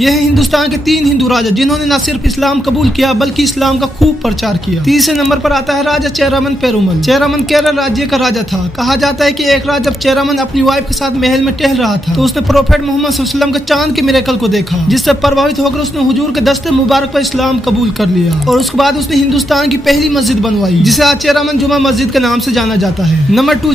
ये है हिंदुस्तान के तीन हिंदू राजा, जिन्होंने न सिर्फ़ इस्लाम कबूल किया, बल्कि इस्लाम का खूब प्रचार किया। तीसरे नंबर पर आता है राजा चेरामन पेरुमल। चेरामन केरल राज्य का राजा था। कहा जाता है कि एक रात जब चेरामन अपनी वाइफ के साथ महल में टहल रहा था तो उसने प्रोफेट मोहम्मद के चाँद के मेरेकल को देखा, जिससे प्रभावित होकर उसने हुजूर के दस्ते मुबारक पर इस्लाम कबूल कर लिया। और उसके बाद उसने हिंदुस्तान की पहली मस्जिद बनवाई, जिसे आज चेरामन जुमा मस्जिद के नाम से जाना जाता है। Number two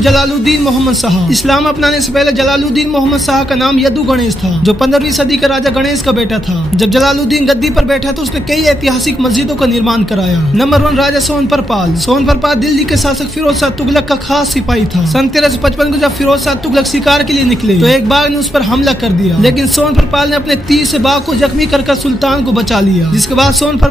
Jalaluddin Mohammad Shah. इस्लाम अपनाने से पहले जलालुद्दीन मोहम्मद शाह का नाम यदु गणेश था, जो पंद्रहवीं सदी के राजा गणेश का बेटा था। जब जलालुद्दीन गद्दी पर बैठा तो उसने कई ऐतिहासिक मस्जिदों का निर्माण कराया। नंबर वन राजा सोनपर पाल सोनपर पाल दिल्ली के शासक फिरोज शाह तुगलक का खास सिपाही था। सन तेरह सौ पचपन को जब फिरोज शाह तुगलक शिकार के लिए निकले तो एक बाघ ने उस पर हमला कर दिया। लेकिन सोनपर पाल ने अपने तीर से बाघ को जख्मी कर सुल्तान को बचा लिया। जिसके बाद सोनपर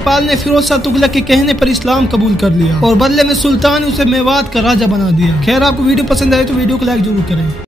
पाल ने फिरोज शाह तुगलक के कहने पर इस्लाम कबूल कर लिया और बदले में सुल्तान उसे मेवात का राजा बना दिया। खैर, आपको वीडियो पसंद आए तो वीडियो को लाइक ज़रूर करें।